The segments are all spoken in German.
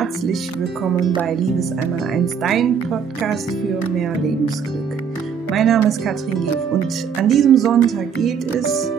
herzlich willkommen bei Liebes einmal eins, dein Podcast für mehr Lebensglück. Mein Name ist Katrin Gief und an diesem Sonntag geht es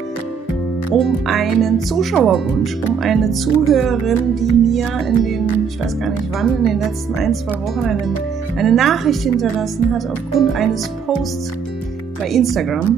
um einen Zuschauerwunsch, um eine Zuhörerin, die mir in den, ich weiß gar nicht wann, in den letzten ein, zwei Wochen eine, eine Nachricht hinterlassen hat aufgrund eines Posts bei Instagram.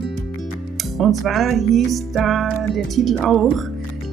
Und zwar hieß da der Titel auch,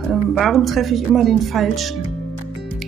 ähm, warum treffe ich immer den Falschen?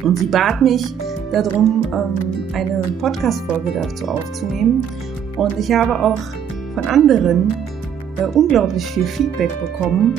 Und sie bat mich darum, ähm, eine Podcast-Folge dazu aufzunehmen. Und ich habe auch von anderen äh, unglaublich viel Feedback bekommen,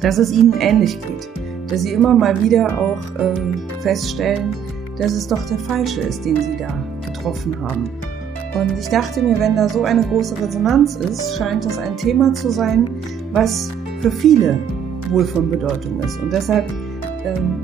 dass es ihnen ähnlich geht. Dass sie immer mal wieder auch äh, feststellen, dass es doch der Falsche ist, den sie da getroffen haben. Und ich dachte mir, wenn da so eine große Resonanz ist, scheint das ein Thema zu sein, was für viele wohl von Bedeutung ist. Und deshalb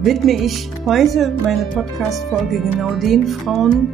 widme ich heute meine Podcast-Folge genau den Frauen,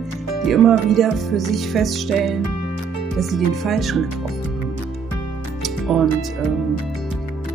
die immer wieder für sich feststellen, dass sie den Falschen getroffen haben. Und ähm,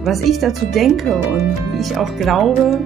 was ich dazu denke und wie ich auch glaube,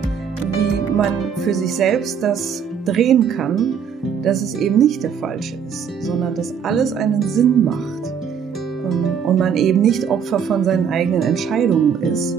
wie man für sich selbst das drehen kann, dass es eben nicht der Falsche ist, sondern dass alles einen Sinn macht ähm, und man eben nicht Opfer von seinen eigenen Entscheidungen ist.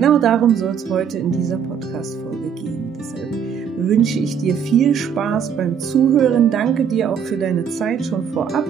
Genau darum soll es heute in dieser Podcast-Folge gehen. Deshalb wünsche ich dir viel Spaß beim Zuhören. Danke dir auch für deine Zeit schon vorab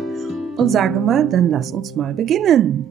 und sage mal, dann lass uns mal beginnen.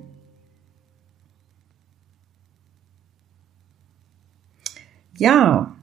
Ja,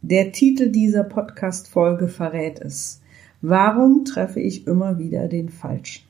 der Titel dieser Podcast-Folge verrät es. Warum treffe ich immer wieder den Falschen?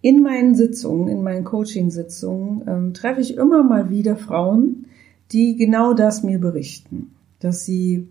In meinen Sitzungen, in meinen Coaching-Sitzungen ähm, treffe ich immer mal wieder Frauen, die genau das mir berichten, dass sie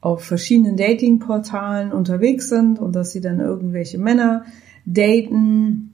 auf verschiedenen Dating-Portalen unterwegs sind und dass sie dann irgendwelche Männer daten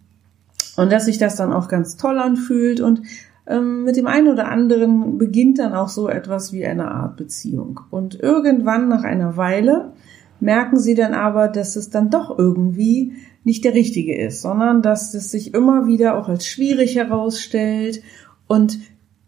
und dass sich das dann auch ganz toll anfühlt und ähm, mit dem einen oder anderen beginnt dann auch so etwas wie eine Art Beziehung. Und irgendwann nach einer Weile merken sie dann aber, dass es dann doch irgendwie nicht der richtige ist, sondern dass es sich immer wieder auch als schwierig herausstellt und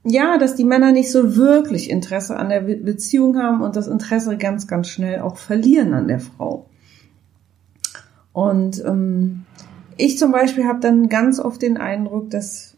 ja, dass die Männer nicht so wirklich Interesse an der Beziehung haben und das Interesse ganz, ganz schnell auch verlieren an der Frau. Und ähm, ich zum Beispiel habe dann ganz oft den Eindruck, dass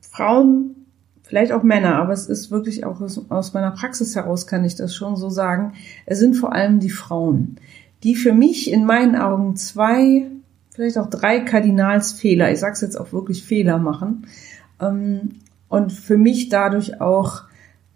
Frauen, vielleicht auch Männer, aber es ist wirklich auch aus, meiner Praxis heraus kann ich das schon so sagen, es sind vor allem die Frauen, die für mich in meinen Augen zwei, vielleicht auch drei Kardinalsfehler, ich sag's jetzt auch wirklich Fehler machen, ähm, und für mich dadurch auch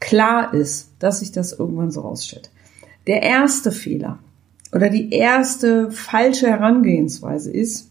klar ist, dass sich das irgendwann so rausstellt. Der erste Fehler oder die erste falsche Herangehensweise ist,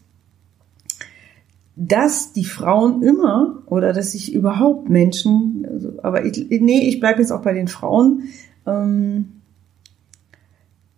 dass die Frauen immer oder dass sich überhaupt Menschen, also, aber ich, nee, ich bleibe jetzt auch bei den Frauen, ähm,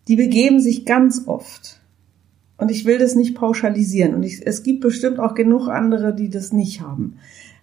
die begeben sich ganz oft. Und ich will das nicht pauschalisieren. Und ich, es gibt bestimmt auch genug andere, die das nicht haben.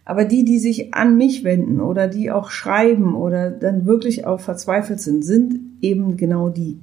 Aber die, die sich an mich wenden oder die auch schreiben oder dann wirklich auch verzweifelt sind, sind eben genau die.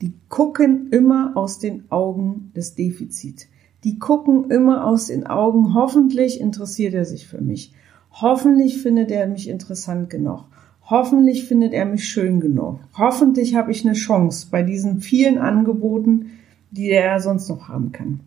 Die gucken immer aus den Augen des Defizits die gucken immer aus den Augen, hoffentlich interessiert er sich für mich. Hoffentlich findet er mich interessant genug. Hoffentlich findet er mich schön genug. Hoffentlich habe ich eine Chance bei diesen vielen Angeboten, die er sonst noch haben kann.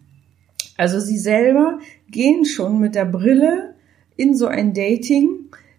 Also sie selber gehen schon mit der Brille in so ein Dating,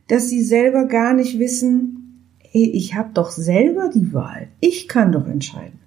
dass sie selber gar nicht wissen, hey, ich habe doch selber die Wahl. Ich kann doch entscheiden.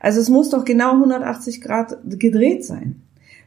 Also es muss doch genau 180 Grad gedreht sein.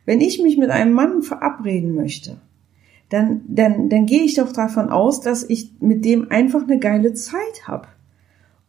Wenn ich mich mit einem Mann verabreden möchte, dann, dann, dann gehe ich doch davon aus, dass ich mit dem einfach eine geile Zeit habe.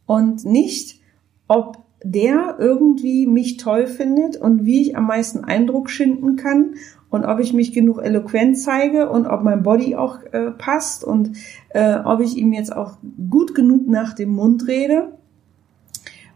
Und nicht, ob der irgendwie mich toll findet und wie ich am meisten Eindruck schinden kann und ob ich mich genug eloquent zeige und ob mein Body auch äh, passt und äh, ob ich ihm jetzt auch gut genug nach dem Mund rede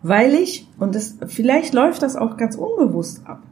weil ich, und das, vielleicht läuft das auch ganz unbewusst ab,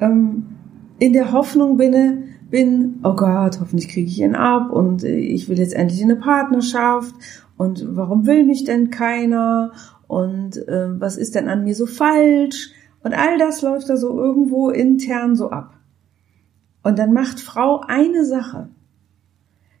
ähm, in der Hoffnung bin, bin, oh Gott, hoffentlich kriege ich ihn ab und äh, ich will jetzt endlich eine Partnerschaft und warum will mich denn keiner und äh, was ist denn an mir so falsch und all das läuft da so irgendwo intern so ab. Und dann macht Frau eine Sache,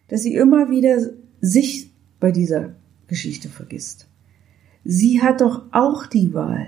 dass sie immer wieder sich bei dieser Geschichte vergisst Sie hat doch auch die Wahl.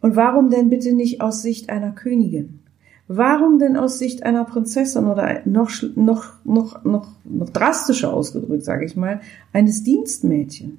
Und warum denn bitte nicht aus Sicht einer Königin? Warum denn aus Sicht einer Prinzessin oder noch, noch, noch, noch, noch drastischer ausgedrückt, sage ich mal, eines Dienstmädchen?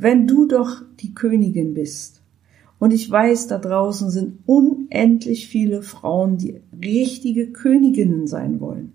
Wenn du doch die Königin bist, und ich weiß, da draußen sind unendlich viele Frauen, die richtige Königinnen sein wollen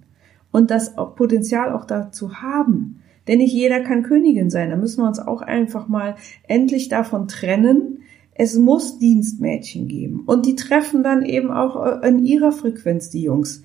und das Potenzial auch dazu haben. Denn nicht jeder kann Königin sein. Da müssen wir uns auch einfach mal endlich davon trennen. Es muss Dienstmädchen geben. Und die treffen dann eben auch äh, in ihrer Frequenz die Jungs.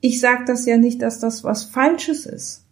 Ich sage das ja nicht, dass das was Falsches ist,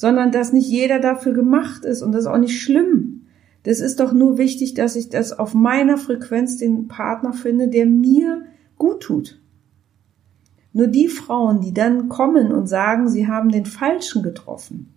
sondern dass nicht jeder dafür gemacht ist und das ist auch nicht schlimm. Das ist doch nur wichtig, dass ich das auf meiner Frequenz den Partner finde, der mir gut tut. Nur die Frauen, die dann kommen und sagen, sie haben den Falschen getroffen,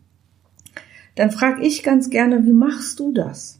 dann frage ich ganz gerne, wie machst du das?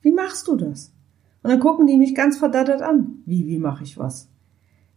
Wie machst du das? Und dann gucken die mich ganz verdattert an. Wie, wie mache ich was?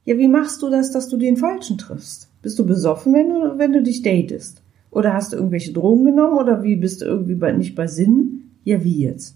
Ja, wie machst du das, dass du den Falschen triffst? Bist du besoffen, wenn du, wenn du dich datest? Oder hast du irgendwelche Drogen genommen? Oder wie bist du irgendwie bei, nicht bei Sinn? Ja, wie jetzt?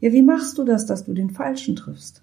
Ja, wie machst du das, dass du den Falschen triffst?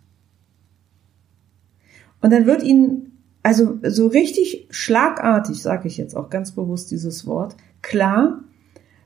Und dann wird ihnen, also so richtig schlagartig, sage ich jetzt auch ganz bewusst dieses Wort, klar,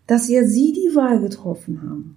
dass ja sie die Wahl getroffen haben.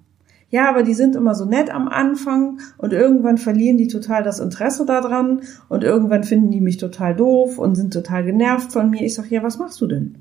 Ja, aber die sind immer so nett am Anfang und irgendwann verlieren die total das Interesse daran und irgendwann finden die mich total doof und sind total genervt von mir. Ich sag, ja, was machst du denn?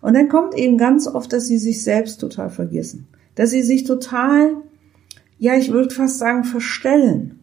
Und dann kommt eben ganz oft, dass sie sich selbst total vergessen. Dass sie sich total, ja, ich würde fast sagen, verstellen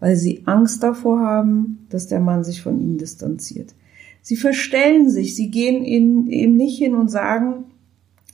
weil sie Angst davor haben, dass der Mann sich von ihnen distanziert. Sie verstellen sich, sie gehen eben nicht hin und sagen,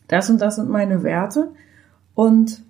das und das sind meine Werte und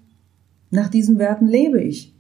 nach diesen Werten lebe ich.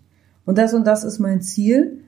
Und das und das ist mein Ziel.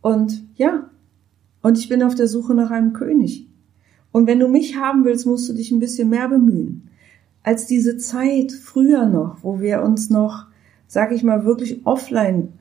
Und ja, und ich bin auf der Suche nach einem König. Und wenn du mich haben willst, musst du dich ein bisschen mehr bemühen. Als diese Zeit früher noch, wo wir uns noch, sag ich mal, wirklich offline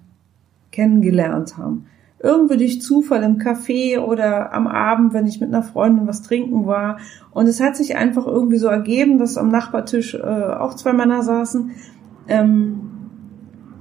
kennengelernt haben. Irgendwie durch Zufall im Café oder am Abend, wenn ich mit einer Freundin was trinken war. Und es hat sich einfach irgendwie so ergeben, dass am Nachbartisch äh, auch zwei Männer saßen. Ähm,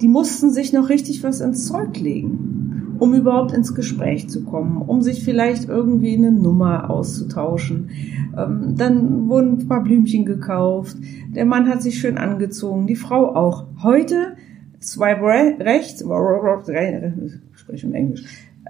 die mussten sich noch richtig was ins Zeug legen, um überhaupt ins Gespräch zu kommen, um sich vielleicht irgendwie eine Nummer auszutauschen. Ähm, dann wurden ein paar Blümchen gekauft. Der Mann hat sich schön angezogen, die Frau auch. Heute swipe rechts, ich spreche in Englisch,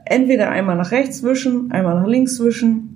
entweder einmal nach rechts wischen, einmal nach links wischen.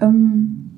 Ähm,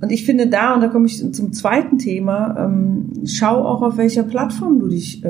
und ich finde da, und da komme ich zum zweiten Thema, ähm, schau auch, auf welcher Plattform du dich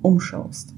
umschaust.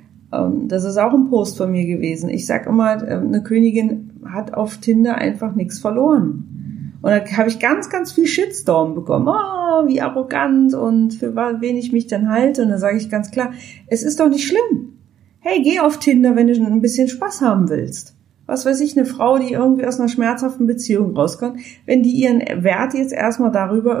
Das ist auch ein Post von mir gewesen. Ich sag immer, eine Königin hat auf Tinder einfach nichts verloren. Und da habe ich ganz, ganz viel Shitstorm bekommen. Oh, wie arrogant und für wen ich mich dann halte. Und da sage ich ganz klar, es ist doch nicht schlimm. Hey, geh auf Tinder, wenn du ein bisschen Spaß haben willst. Was weiß ich, eine Frau, die irgendwie aus einer schmerzhaften Beziehung rauskommt, wenn die ihren Wert jetzt erstmal darüber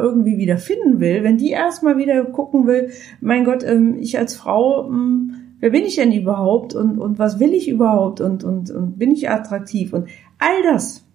irgendwie wieder finden will, wenn die erstmal wieder gucken will, mein Gott, ähm, ich als Frau, ähm, wer bin ich denn überhaupt und, und was will ich überhaupt und, und, und bin ich attraktiv und all das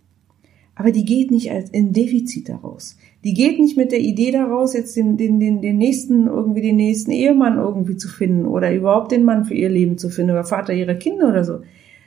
aber die geht nicht als in Defizit daraus. Die geht nicht mit der Idee daraus, jetzt den, den, den, den nächsten, irgendwie den nächsten Ehemann irgendwie zu finden oder überhaupt den Mann für ihr Leben zu finden oder Vater ihrer Kinder oder so.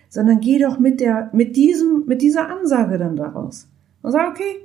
Sondern geh doch mit der, mit diesem, mit dieser Ansage dann daraus. Und sag, okay,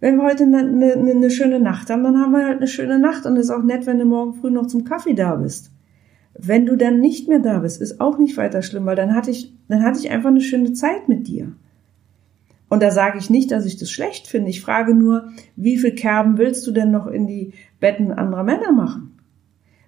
wenn wir heute eine, eine, eine schöne Nacht haben, dann haben wir halt eine schöne Nacht und es ist auch nett, wenn du morgen früh noch zum Kaffee da bist. Wenn du dann nicht mehr da bist, ist auch nicht weiter schlimm, weil dann hatte ich, dann hatte ich einfach eine schöne Zeit mit dir. Und da sage ich nicht, dass ich das schlecht finde. Ich frage nur, wie viel Kerben willst du denn noch in die Betten anderer Männer machen?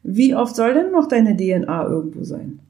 Wie oft soll denn noch deine DNA irgendwo sein?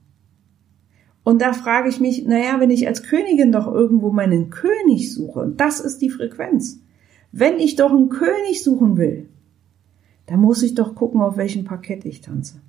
Und da frage ich mich, naja, wenn ich als Königin doch irgendwo meinen König suche, und das ist die Frequenz. Wenn ich doch einen König suchen will, dann muss ich doch gucken, auf welchem Parkett ich tanze.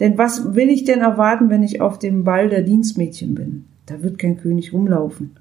Denn was will ich denn erwarten, wenn ich auf dem Ball der Dienstmädchen bin? Da wird kein König rumlaufen.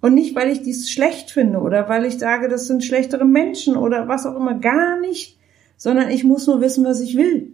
Und nicht, weil ich dies schlecht finde oder weil ich sage, das sind schlechtere Menschen oder was auch immer, gar nicht, sondern ich muss nur wissen, was ich will.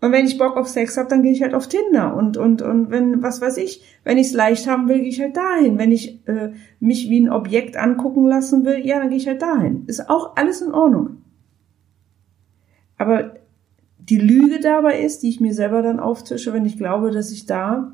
Und wenn ich Bock auf Sex habe, dann gehe ich halt auf Tinder. Und, und, und wenn, was weiß ich, wenn ich es leicht haben will, gehe ich halt dahin. Wenn ich äh, mich wie ein Objekt angucken lassen will, ja, dann gehe ich halt dahin. Ist auch alles in Ordnung. Aber die Lüge dabei ist, die ich mir selber dann auftische, wenn ich glaube, dass ich da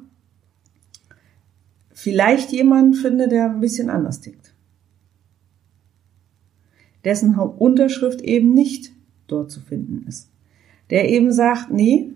vielleicht jemanden finde, der ein bisschen anders tickt. Dessen Unterschrift eben nicht dort zu finden ist der eben sagt, nee,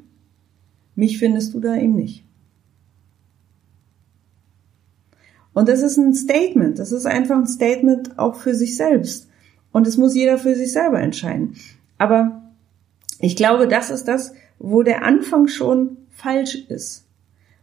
mich findest du da eben nicht. Und das ist ein Statement, das ist einfach ein Statement auch für sich selbst. Und es muss jeder für sich selber entscheiden. Aber ich glaube, das ist das, wo der Anfang schon falsch ist.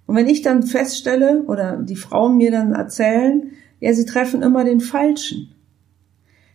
Und wenn ich dann feststelle oder die Frauen mir dann erzählen, ja, sie treffen immer den Falschen,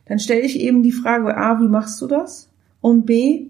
dann stelle ich eben die Frage, A, wie machst du das? Und B,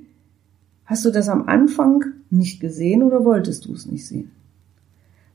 Hast du das am Anfang nicht gesehen oder wolltest du es nicht sehen?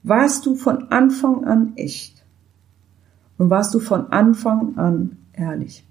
Warst du von Anfang an echt? Und warst du von Anfang an ehrlich?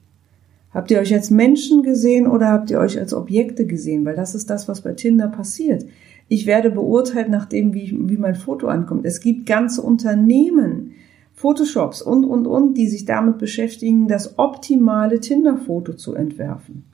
Habt ihr euch als Menschen gesehen oder habt ihr euch als Objekte gesehen? Weil das ist das, was bei Tinder passiert. Ich werde beurteilt nach dem, wie, wie mein Foto ankommt. Es gibt ganze Unternehmen, Photoshops und, und, und, die sich damit beschäftigen, das optimale Tinder-Foto zu entwerfen.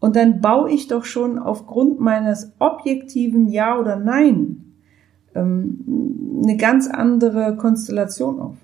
Und dann baue ich doch schon aufgrund meines objektiven Ja oder Nein ähm, eine ganz andere Konstellation auf.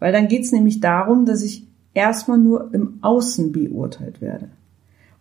Weil dann geht es nämlich darum, dass ich erstmal nur im Außen beurteilt werde.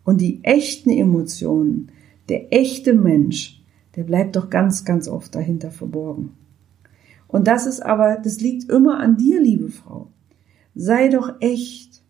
Und die echten Emotionen, der echte Mensch, der bleibt doch ganz, ganz oft dahinter verborgen. Und das ist aber, das liegt immer an dir, liebe Frau. Sei doch echt.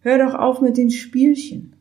Hör doch auf mit den Spielchen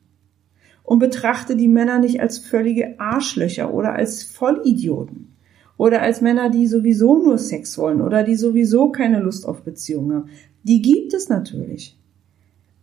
und betrachte die Männer nicht als völlige Arschlöcher oder als Vollidioten oder als Männer, die sowieso nur Sex wollen oder die sowieso keine Lust auf Beziehungen haben. Die gibt es natürlich.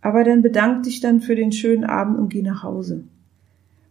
Aber dann bedank dich dann für den schönen Abend und geh nach Hause.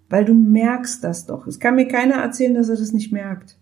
Weil du merkst das doch. Es kann mir keiner erzählen, dass er das nicht merkt.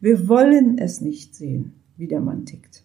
Wir wollen es nicht sehen, wie der Mann tickt.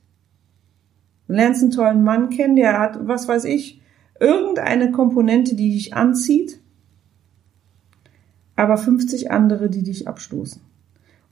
Du lernst einen tollen Mann kennen, der hat, was weiß ich, irgendeine Komponente, die dich anzieht aber 50 andere, die dich abstoßen.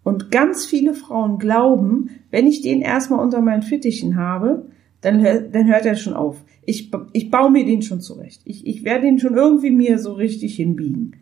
Und ganz viele Frauen glauben, wenn ich den erstmal unter meinen Fittichen habe, dann, dann hört er schon auf. Ich, ich baue mir den schon zurecht. Ich, ich werde ihn schon irgendwie mir so richtig hinbiegen.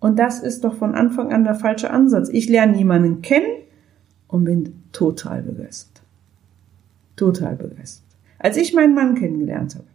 Und das ist doch von Anfang an der falsche Ansatz. Ich lerne jemanden kennen und bin total begeistert. Total begeistert. Als ich meinen Mann kennengelernt habe,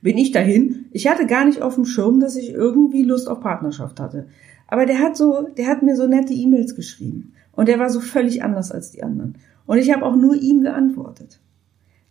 bin ich dahin. Ich hatte gar nicht auf dem Schirm, dass ich irgendwie Lust auf Partnerschaft hatte. Aber der hat so, der hat mir so nette E-Mails geschrieben. Und der war so völlig anders als die anderen. Und ich habe auch nur ihm geantwortet.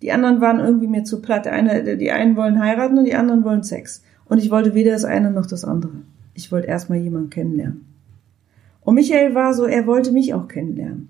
Die anderen waren irgendwie mir zu platt. Eine, die einen wollen heiraten und die anderen wollen Sex. Und ich wollte weder das eine noch das andere. Ich wollte erstmal jemanden kennenlernen. Und Michael war so, er wollte mich auch kennenlernen.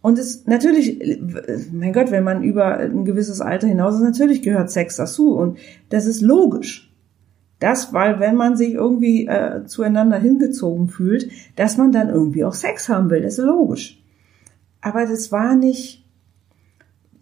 Und es natürlich, mein Gott, wenn man über ein gewisses Alter hinaus ist, natürlich gehört Sex dazu. Und das ist logisch. Das, weil wenn man sich irgendwie äh, zueinander hingezogen fühlt, dass man dann irgendwie auch Sex haben will, das ist logisch. Aber das war nicht,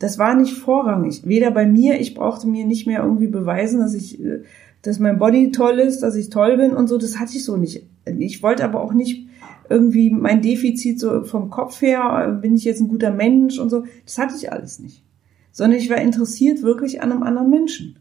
das war nicht vorrangig. Weder bei mir, ich brauchte mir nicht mehr irgendwie beweisen, dass ich, äh, dass mein Body toll ist, dass ich toll bin und so. Das hatte ich so nicht. Ich wollte aber auch nicht irgendwie mein Defizit so vom Kopf her, äh, bin ich jetzt ein guter Mensch und so. Das hatte ich alles nicht. Sondern ich war interessiert wirklich an einem anderen Menschen.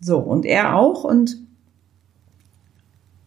So, und er auch und,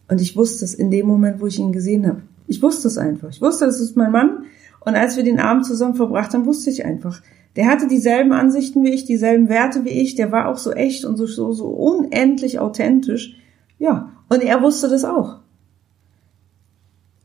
und ich wusste es in dem Moment, wo ich ihn gesehen habe. Ich wusste es einfach. Ich wusste, das ist mein Mann. Und als wir den Abend zusammen verbracht haben, wusste ich einfach, der hatte dieselben Ansichten wie ich, dieselben Werte wie ich, der war auch so echt und so, so, so unendlich authentisch. Ja, und er wusste das auch.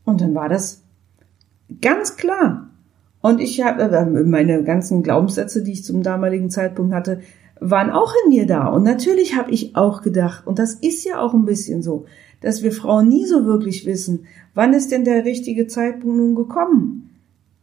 Und dann war das ganz klar. Und ich habe äh, meine ganzen Glaubenssätze, die ich zum damaligen Zeitpunkt hatte, waren auch in mir da. Und natürlich habe ich auch gedacht, und das ist ja auch ein bisschen so, dass wir Frauen nie so wirklich wissen, wann ist denn der richtige Zeitpunkt nun gekommen,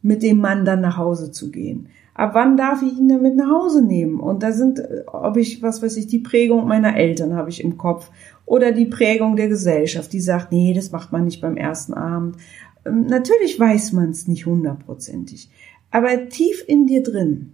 mit dem Mann dann nach Hause zu gehen. Ab wann darf ich ihn damit nach Hause nehmen? Und da sind, ob ich, was weiß ich, die Prägung meiner Eltern habe ich im Kopf oder die Prägung der Gesellschaft, die sagt, nee, das macht man nicht beim ersten Abend. Ähm, natürlich weiß man es nicht hundertprozentig, aber tief in dir drin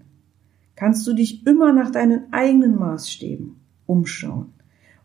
kannst du dich immer nach deinen eigenen Maßstäben umschauen.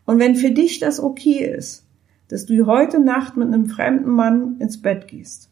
Und wenn für dich das okay ist, dass du heute Nacht mit einem fremden Mann ins Bett gehst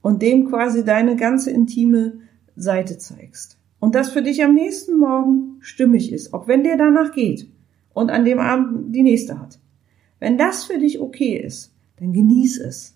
und dem quasi deine ganze intime Seite zeigst. Und das für dich am nächsten Morgen stimmig ist, auch wenn der danach geht und an dem Abend die nächste hat. Wenn das für dich okay ist, dann genieß es.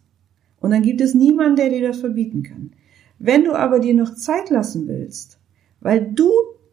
Und dann gibt es niemanden, der dir das verbieten kann. Wenn du aber dir noch Zeit lassen willst, weil du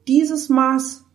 dieses Maß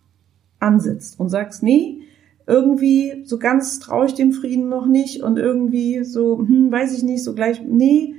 ansetzt und sagst, nee, irgendwie so ganz traue ich dem Frieden noch nicht und irgendwie so, hm, weiß ich nicht, so gleich, nee,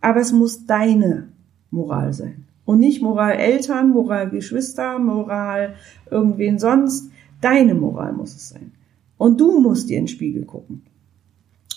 aber es muss deine Moral sein. Und nicht Moral Eltern, Moral Geschwister, Moral irgendwen sonst. Deine Moral muss es sein. Und du musst dir in den Spiegel gucken.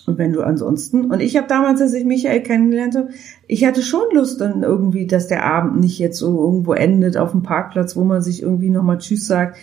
Und wenn du ansonsten, und ich habe damals, als ich Michael kennengelernt habe, ich hatte schon Lust dann irgendwie, dass der Abend nicht jetzt so irgendwo endet auf dem Parkplatz, wo man sich irgendwie nochmal Tschüss sagt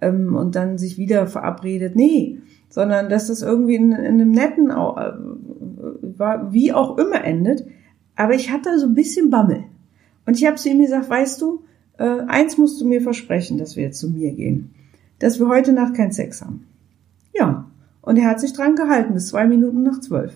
ähm, und dann sich wieder verabredet. Nee, sondern dass das irgendwie in, in einem netten, äh, wie auch immer endet. Aber ich hatte so ein bisschen Bammel. Und ich habe zu ihm gesagt, weißt du, äh, eins musst du mir versprechen, dass wir jetzt zu mir gehen. Dass wir heute Nacht keinen Sex haben. Ja. Und er hat sich dran gehalten bis zwei Minuten nach zwölf.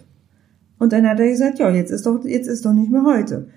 Und dann hat er gesagt, ja, jetzt ist doch, jetzt ist doch nicht mehr heute.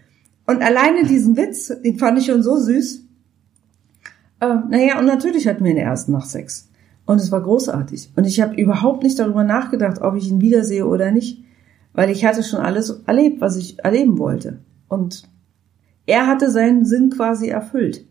Und alleine diesen Witz, den fand ich schon so süß. Äh, naja, und natürlich hatten wir in der ersten Nacht Sex. Und es war großartig. Und ich habe überhaupt nicht darüber nachgedacht, ob ich ihn wiedersehe oder nicht. Weil ich hatte schon alles erlebt, was ich erleben wollte. Und er hatte seinen Sinn quasi erfüllt.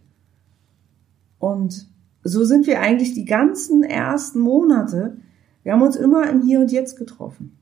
Und so sind wir eigentlich die ganzen ersten Monate, wir haben uns immer im Hier und Jetzt getroffen.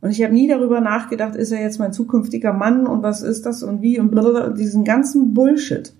Und ich habe nie darüber nachgedacht, ist er jetzt mein zukünftiger Mann und was ist das und wie und blablabla, diesen ganzen Bullshit.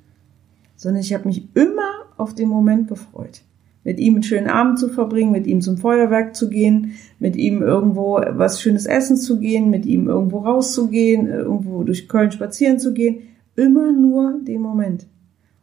Sondern ich habe mich immer auf den Moment gefreut. Mit ihm einen schönen Abend zu verbringen, mit ihm zum Feuerwerk zu gehen, mit ihm irgendwo was Schönes essen zu gehen, mit ihm irgendwo rauszugehen, irgendwo durch Köln spazieren zu gehen. Immer nur den Moment.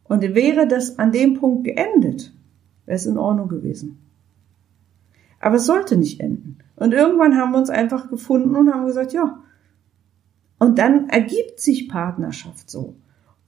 Und wäre das an dem Punkt geendet, wäre es in Ordnung gewesen. Aber es sollte nicht enden. Und irgendwann haben wir uns einfach gefunden und haben gesagt, ja. Und dann ergibt sich Partnerschaft so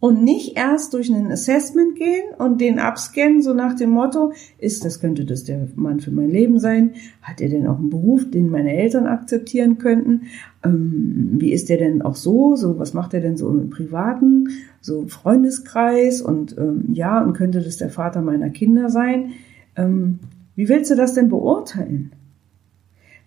und nicht erst durch ein Assessment gehen und den abscannen, so nach dem Motto, ist das, könnte das der Mann für mein Leben sein? Hat er denn auch einen Beruf, den meine Eltern akzeptieren könnten? Ähm, wie ist der denn auch so? So, was macht er denn so im Privaten? So Freundeskreis und ähm, ja, und könnte das der Vater meiner Kinder sein? Ähm, wie willst du das denn beurteilen?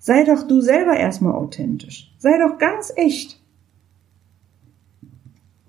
Sei doch du selber erstmal authentisch. Sei doch ganz echt.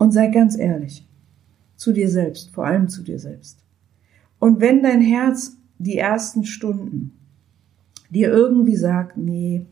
Und sei ganz ehrlich. Zu dir selbst, vor allem zu dir selbst. Und wenn dein Herz die ersten Stunden dir irgendwie sagt, nee,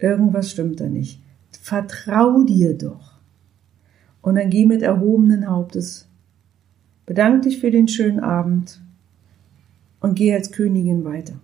irgendwas stimmt da nicht, vertrau dir doch. Und dann geh mit erhobenen Hauptes, bedank dich für den schönen Abend und geh als Königin weiter.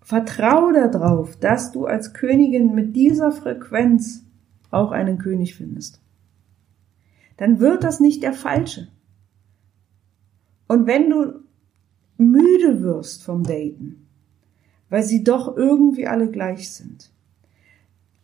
Vertrau darauf, dass du als Königin mit dieser Frequenz auch einen König findest. Dann wird das nicht der falsche. Und wenn du müde wirst vom Daten, weil sie doch irgendwie alle gleich sind,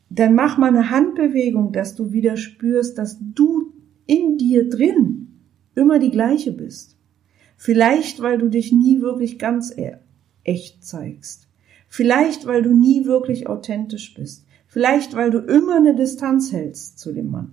dann mach mal eine Handbewegung, dass du wieder spürst, dass du in dir drin immer die gleiche bist. Vielleicht, weil du dich nie wirklich ganz e-, echt zeigst. Vielleicht, weil du nie wirklich authentisch bist. Vielleicht, weil du immer eine Distanz hältst zu dem Mann.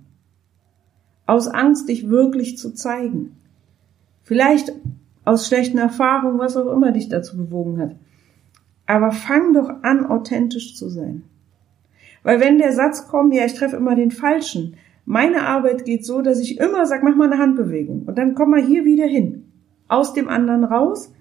Aus Angst, dich wirklich zu zeigen. Vielleicht aus schlechten Erfahrungen, was auch immer dich dazu bewogen hat. Aber fang doch an, authentisch zu sein. Weil wenn der Satz kommt, ja, ich treffe immer den Falschen, meine Arbeit geht so, dass ich immer sage, mach mal eine Handbewegung und dann komm mal hier wieder hin. Aus dem anderen raus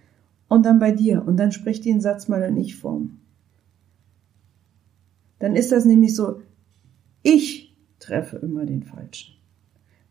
und dann bei dir und dann sprich den Satz mal in Ich-Form dann ist das nämlich so, ich treffe immer den Falschen.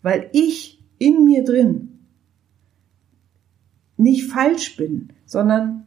Weil ich in mir drin nicht falsch bin, sondern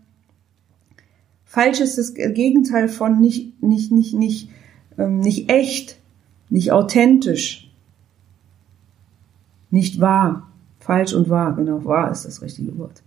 falsch ist das Gegenteil von nicht, nicht, nicht, nicht, ähm, nicht echt, nicht authentisch, nicht wahr. Falsch und wahr, genau, wahr ist das richtige Wort.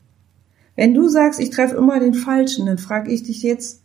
Wenn du sagst, ich treffe immer den Falschen, dann frage ich dich jetzt,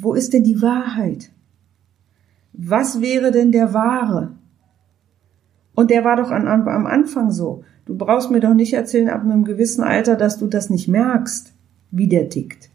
wo ist denn die Wahrheit? Was wäre denn der Wahre? Und der war doch an, am Anfang so. Du brauchst mir doch nicht erzählen ab einem gewissen Alter, dass du das nicht merkst, wie der tickt.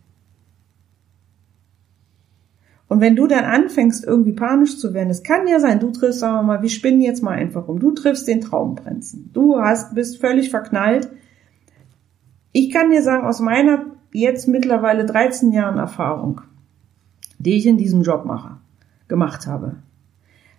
Und wenn du dann anfängst, irgendwie panisch zu werden, es kann ja sein, du triffst, sagen wir mal, wir spinnen jetzt mal einfach um, du triffst den Traumprinzen. Du hast, bist völlig verknallt. Ich kann dir sagen, aus meiner jetzt mittlerweile 13 Jahren Erfahrung, die ich in diesem Job mache, gemacht habe,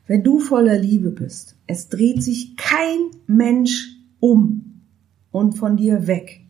wenn du voller Liebe bist, es dreht sich kein Mensch um und von dir weg.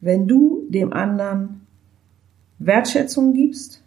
Wenn du dem anderen Wertschätzung gibst,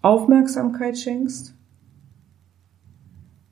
Aufmerksamkeit schenkst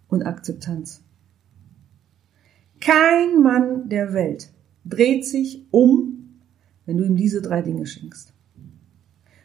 und Akzeptanz. Kein Mann der Welt dreht sich um, wenn du ihm diese drei Dinge schenkst.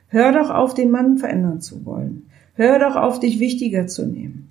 Hör doch auf, den Mann verändern zu wollen. Hör doch auf, dich wichtiger zu nehmen.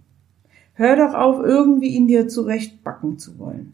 Hör doch auf, irgendwie ihn dir zurechtbacken zu wollen.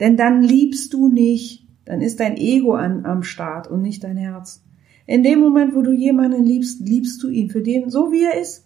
Denn dann liebst du nicht, dann ist dein Ego an, am Start und nicht dein Herz. In dem Moment, wo du jemanden liebst, liebst du ihn für den, so wie er ist.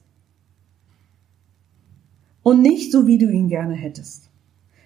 Und nicht so, wie du ihn gerne hättest.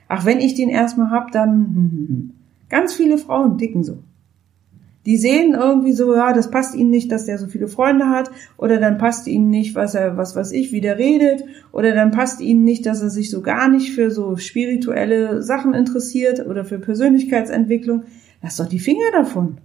Ach, wenn ich den erstmal hab, dann, hm, hm, hm. ganz viele Frauen ticken so. Die sehen irgendwie so, ja, das passt ihnen nicht, dass der so viele Freunde hat, oder dann passt ihnen nicht, was er, was weiß ich, wie der redet, oder dann passt ihnen nicht, dass er sich so gar nicht für so spirituelle Sachen interessiert oder für Persönlichkeitsentwicklung. Lass doch die Finger davon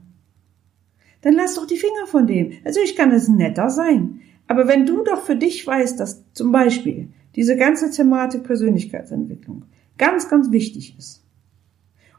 dann lass doch die Finger von dem. Natürlich kann es netter sein. Aber wenn du doch für dich weißt, dass zum Beispiel diese ganze Thematik Persönlichkeitsentwicklung ganz, ganz wichtig ist.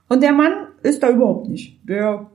Und der Mann ist da überhaupt nicht. Der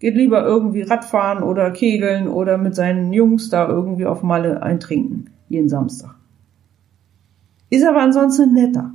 geht lieber irgendwie Radfahren oder Kegeln oder mit seinen Jungs da irgendwie auf Malle eintrinken, jeden Samstag. Ist aber ansonsten netter.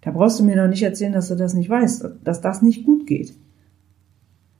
Da brauchst du mir noch nicht erzählen, dass du das nicht weißt, dass das nicht gut geht.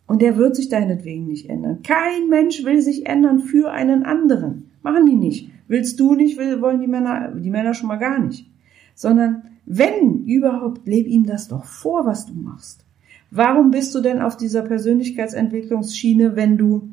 Und der wird sich deinetwegen nicht ändern. Kein Mensch will sich ändern für einen anderen. Machen die nicht. Willst du nicht, will, wollen die Männer, die Männer schon mal gar nicht. Sondern wenn überhaupt, leb ihm das doch vor, was du machst. Warum bist du denn auf dieser Persönlichkeitsentwicklungsschiene, wenn du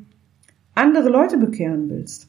andere Leute bekehren willst?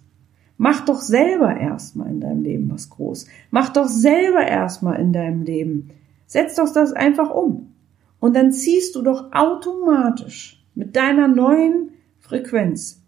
Mach doch selber erstmal in deinem Leben was groß. Mach doch selber erstmal in deinem Leben. Setz doch das einfach um. Und dann ziehst du doch automatisch mit deiner neuen Frequenz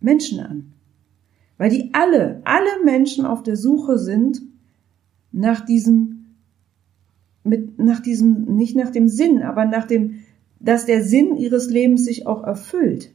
Menschen an. Weil die alle, alle Menschen auf der Suche sind nach diesem, mit, nach diesem, nicht nach dem Sinn, aber nach dem, dass der Sinn ihres Lebens sich auch erfüllt.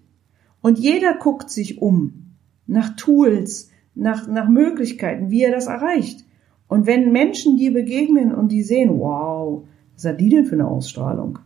Und jeder guckt sich um nach Tools, nach, nach Möglichkeiten, wie er das erreicht. Und wenn Menschen dir begegnen und die sehen, wow, was hat die denn für eine Ausstrahlung?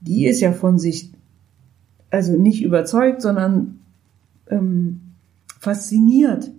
Die ist ja von sich also nicht überzeugt, sondern ähm, fasziniert.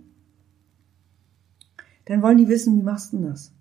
Dann wollen die wissen, wie machst du das?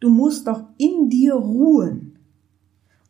Du musst doch in dir ruhen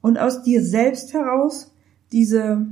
und aus dir selbst heraus diese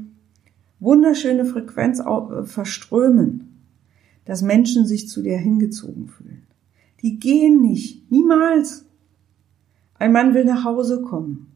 wunderschöne Frequenz äh, verströmen, dass Menschen sich zu dir hingezogen fühlen. Die gehen nicht, niemals. Ein Mann will nach Hause kommen.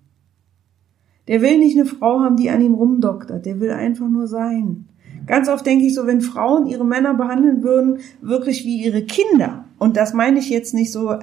Der will nicht eine Frau haben, die an ihm rumdoktert. Der will einfach nur sein. Ganz oft denke ich so, wenn Frauen ihre Männer behandeln würden, wirklich wie ihre Kinder. Und das meine ich jetzt nicht so, äh,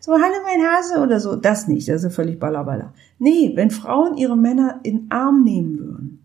so, hallo mein Hase oder so. Das nicht, das ist völlig ballerballer. Nee, wenn Frauen ihre Männer in Arm nehmen würden,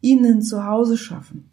ihnen zu Hause schaffen.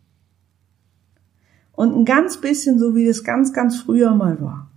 Und ein ganz bisschen so, wie das ganz, ganz früher mal war.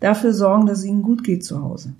Dafür sorgen, dass es ihnen gut geht zu Hause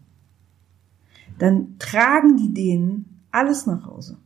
dann tragen die denen alles nach Hause.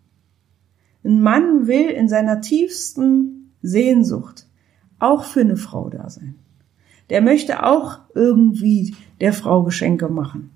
Ein Mann will in seiner tiefsten Sehnsucht auch für eine Frau da sein. Der möchte auch irgendwie der Frau Geschenke machen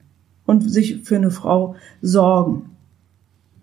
und sich für eine Frau sorgen.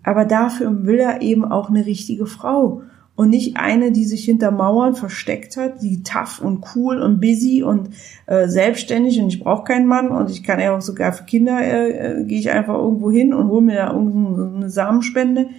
Aber dafür will er eben auch eine richtige Frau und nicht eine, die sich hinter Mauern versteckt hat, die tough und cool und busy und äh, selbstständig und ich brauche keinen Mann und ich kann ja auch sogar für Kinder äh, äh, gehe ich einfach irgendwo hin und hole mir da irgendeine Samenspende.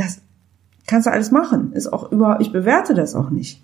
Das kannst du alles machen. Ist auch überhaupt, ich bewerte das auch nicht.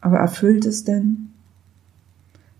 Aber erfüllt es denn?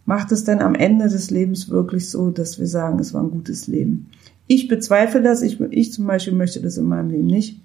Macht es denn am Ende des Lebens wirklich so, dass wir sagen, es war ein gutes Leben? Ich bezweifle das. Ich, ich zum Beispiel möchte das in meinem Leben nicht.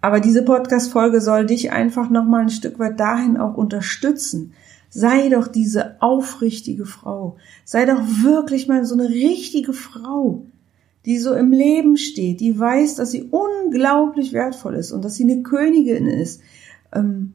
Aber diese Podcast-Folge soll dich einfach nochmal ein Stück weit dahin auch unterstützen. Sei doch diese aufrichtige Frau. Sei doch wirklich mal so eine richtige Frau, die so im Leben steht, die weiß, dass sie unglaublich wertvoll ist und dass sie eine Königin ist. Ähm,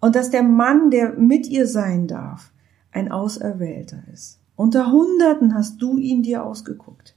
und dass der Mann, der mit ihr sein darf, ein Auserwählter ist. Unter Hunderten hast du ihn dir ausgeguckt.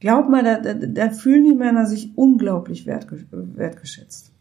Glaub mal, da, da, da fühlen die Männer sich unglaublich wertgeschätzt.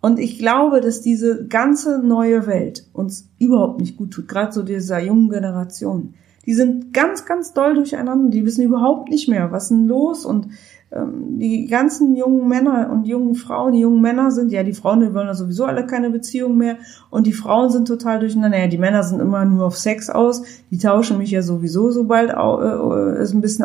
Und ich glaube, dass diese ganze neue Welt uns überhaupt nicht gut tut, gerade so dieser jungen Generation. Die sind ganz, ganz doll durcheinander, die wissen überhaupt nicht mehr, was denn los und ähm, die ganzen jungen Männer und jungen Frauen, die jungen Männer sind, ja, die Frauen, die wollen ja sowieso alle keine Beziehung mehr und die Frauen sind total durcheinander. Ja, die Männer sind immer nur auf Sex aus, die tauschen mich ja sowieso, sobald äh, es ein bisschen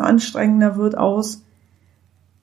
anstrengender wird, aus.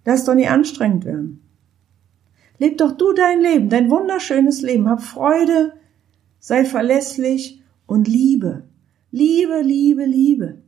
Lass doch nicht anstrengend werden. Leb doch du dein Leben, dein wunderschönes Leben. Hab Freude, sei verlässlich und liebe. Liebe, Liebe, Liebe.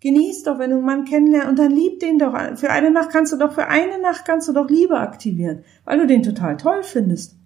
Genieß doch, wenn du einen Mann kennenlernst und dann lieb den doch. Für eine Nacht kannst du doch, für eine Nacht kannst du doch Liebe aktivieren, weil du den total toll findest.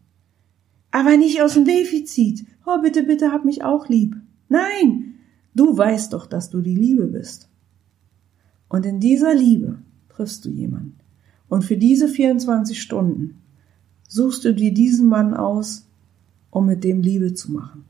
Aber nicht aus dem Defizit. Oh, bitte, bitte, hab mich auch lieb. Nein, du weißt doch, dass du die Liebe bist. Und in dieser Liebe triffst du jemanden. Und für diese 24 Stunden suchst du dir diesen Mann aus, um mit dem Liebe zu machen.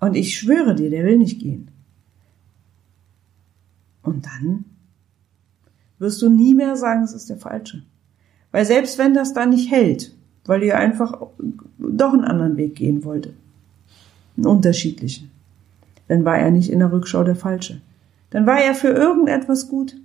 Und ich schwöre dir, der will nicht gehen. Und dann wirst du nie mehr sagen, es ist der falsche. Weil selbst wenn das dann nicht hält, weil ihr einfach doch einen anderen Weg gehen wollte, einen unterschiedlichen, dann war er nicht in der Rückschau der falsche. Dann war er für irgendetwas gut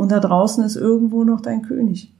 und da draußen ist irgendwo noch dein König.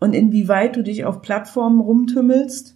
Und inwieweit du dich auf Plattformen rumtümmelst,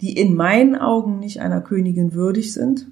die in meinen Augen nicht einer Königin würdig sind,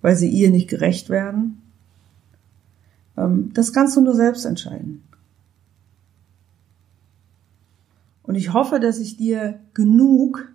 weil sie ihr nicht gerecht werden, ähm, das kannst du nur selbst entscheiden. Und ich hoffe, dass ich dir genug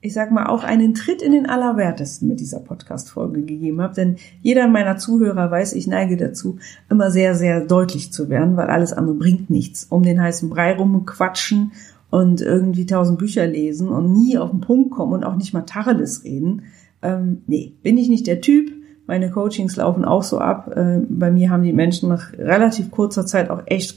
ich sag mal, auch einen Tritt in den Allerwertesten mit dieser Podcast-Folge gegeben habe. Denn jeder meiner Zuhörer weiß, ich neige dazu, immer sehr, sehr deutlich zu werden, weil alles andere bringt nichts. Um den heißen Brei rumquatschen und irgendwie tausend Bücher lesen und nie auf den Punkt kommen und auch nicht mal Tacheles reden. Ähm, nee, bin ich nicht der Typ. Meine Coachings laufen auch so ab. Äh, bei mir haben die Menschen nach relativ kurzer Zeit auch echt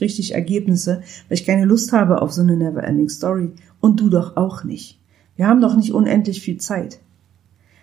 richtig Ergebnisse, weil ich keine Lust habe auf so eine Never-Ending Story. Und du doch auch nicht. Wir haben doch nicht unendlich viel Zeit.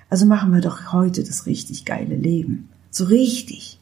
Also machen wir doch heute das richtig geile Leben. So richtig.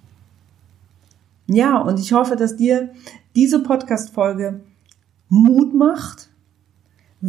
Ja, und ich hoffe, dass dir diese Podcast-Folge Mut macht,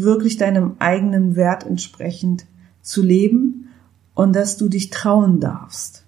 wirklich deinem eigenen Wert entsprechend zu leben und dass du dich trauen darfst,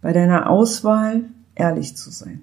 bei deiner Auswahl ehrlich zu sein.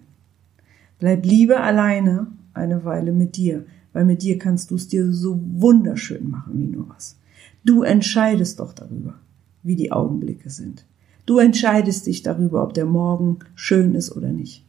Bleib lieber alleine eine Weile mit dir weil mit dir kannst du es dir so wunderschön machen wie nur was. Du entscheidest doch darüber, wie die Augenblicke sind. Du entscheidest dich darüber, ob der Morgen schön ist oder nicht.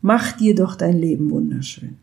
Mach dir doch dein Leben wunderschön.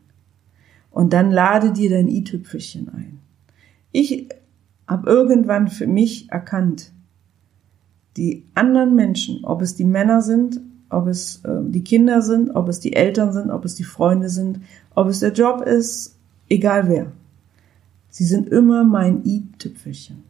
Und dann lade dir dein i-Tüpfelchen ein. Ich habe irgendwann für mich erkannt, die anderen Menschen, ob es die Männer sind, ob es äh, die Kinder sind, ob es die Eltern sind, ob es die Freunde sind, ob es der Job ist, Egal wer. Sie sind immer mein i-Tüpfelchen.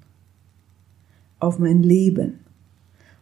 Auf mein Leben.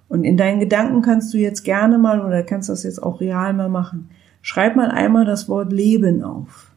Und in deinen Gedanken kannst du jetzt gerne mal oder kannst das jetzt auch real mal machen. Schreib mal einmal das Wort Leben auf.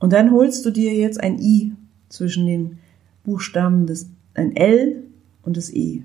Und dann holst du dir jetzt ein I zwischen den Buchstaben des, ein L und das E.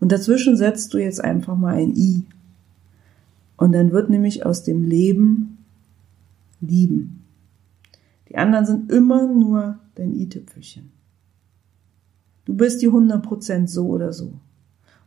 Und dazwischen setzt du jetzt einfach mal ein I. Und dann wird nämlich aus dem Leben lieben. Die anderen sind immer nur dein i-Tüpfelchen. Du bist die 100% so oder so.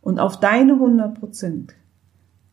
Und auf deine 100%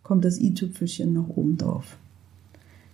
kommt das i-Tüpfelchen noch oben drauf.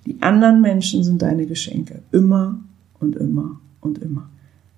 Die anderen Menschen sind deine Geschenke. Immer und immer und immer.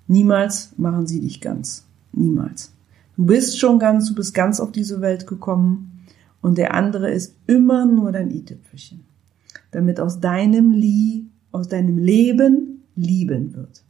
Niemals machen sie dich ganz. Niemals. Du bist schon ganz, du bist ganz auf diese Welt gekommen und der andere ist immer nur dein i-Tüpfelchen damit aus deinem Lie, aus deinem Leben lieben wird.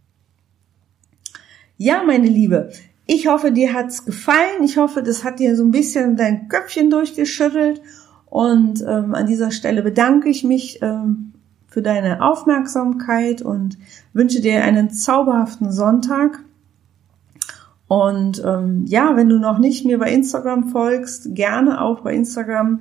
Ja, meine Liebe, ich hoffe, dir hat's gefallen. Ich hoffe, das hat dir so ein bisschen dein Köpfchen durchgeschüttelt. Und ähm, an dieser Stelle bedanke ich mich ähm, für deine Aufmerksamkeit und wünsche dir einen zauberhaften Sonntag. Und ähm, ja, wenn du noch nicht mir bei Instagram folgst, gerne auch bei Instagram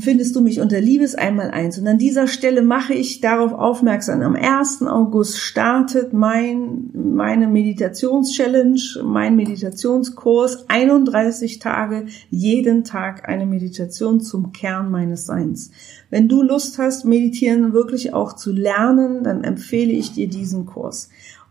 findest du mich unter Liebes einmal eins. Und an dieser Stelle mache ich darauf aufmerksam. Am 1. August startet mein, meine Meditationschallenge, mein Meditationskurs. 31 Tage, jeden Tag eine Meditation zum Kern meines Seins. Wenn du Lust hast, meditieren wirklich auch zu lernen, dann empfehle ich dir diesen Kurs.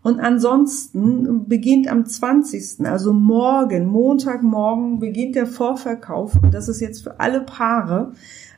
Und ansonsten beginnt am 20., also morgen, Montagmorgen, beginnt der Vorverkauf. Und das ist jetzt für alle Paare.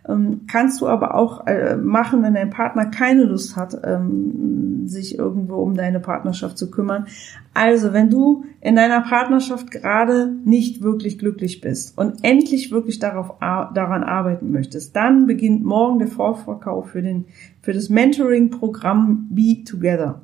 Ähm, kannst du aber auch äh, machen, wenn dein Partner keine Lust hat, ähm, sich irgendwo um deine Partnerschaft zu kümmern. Also, wenn du in deiner Partnerschaft gerade nicht wirklich glücklich bist und endlich wirklich darauf, daran arbeiten möchtest, dann beginnt morgen der Vorverkauf für den, für das Mentoring-Programm Be Together.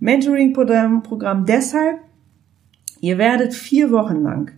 Mentoring-Programm deshalb, ihr werdet vier Wochen lang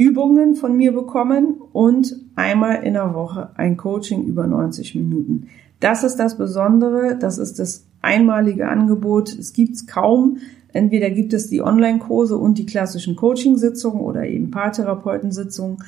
Übungen von mir bekommen und einmal in der Woche ein Coaching über 90 Minuten. Das ist das Besondere, das ist das einmalige Angebot. Es gibt's kaum. Entweder gibt es die Online-Kurse und die klassischen Coaching-Sitzungen oder eben Paartherapeutensitzungen.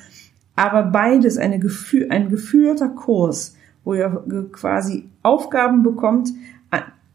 Aber beides eine ein geführter Kurs, wo ihr quasi Aufgaben bekommt,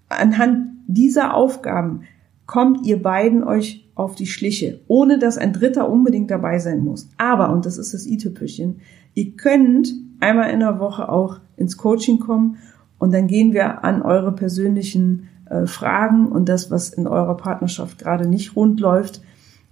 anhand dieser Aufgaben kommt ihr beiden euch auf die Schliche, ohne dass ein Dritter unbedingt dabei sein muss. Aber, und das ist das i-Tüpfelchen, ihr könnt einmal in der Woche auch ins Coaching kommen und dann gehen wir an eure persönlichen äh, Fragen und das, was in eurer Partnerschaft gerade nicht rund läuft.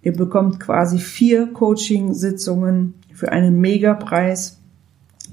Ihr bekommt quasi vier Coaching-Sitzungen für einen Megapreis.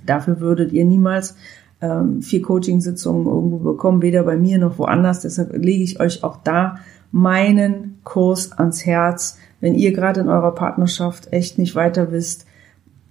Dafür würdet ihr niemals ähm, vier Coaching-Sitzungen irgendwo bekommen, weder bei mir noch woanders. Deshalb lege ich euch auch da meinen Kurs ans Herz. Wenn ihr gerade in eurer Partnerschaft echt nicht weiter wisst,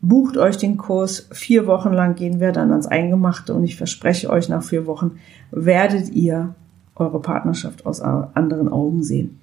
bucht euch den Kurs. Vier Wochen lang gehen wir dann ans Eingemachte und ich verspreche euch, nach vier Wochen werdet ihr eure Partnerschaft aus anderen Augen sehen.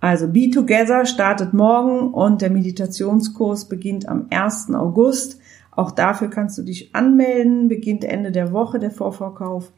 Also Be Together startet morgen und der Meditationskurs beginnt am 1. August. Auch dafür kannst du dich anmelden, beginnt Ende der Woche der Vorverkauf.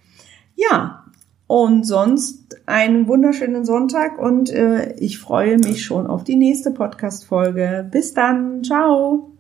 Ja, und sonst einen wunderschönen Sonntag und äh, ich freue mich schon auf die nächste Podcast-Folge. Bis dann, ciao!